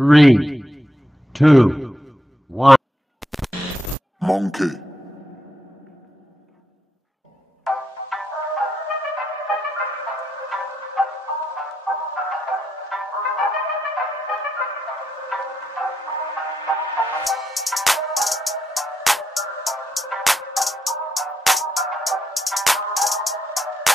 three, two, one. Monkey.